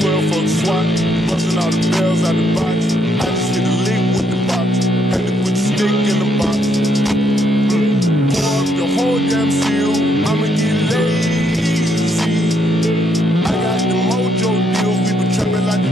12 for the Busting all the bells out the box. I just hit a lick with the box. Had to put the stick in the box. Mm. Pour up the whole damn seal. I'ma get lazy. I got the mojo deals. We been trapping like the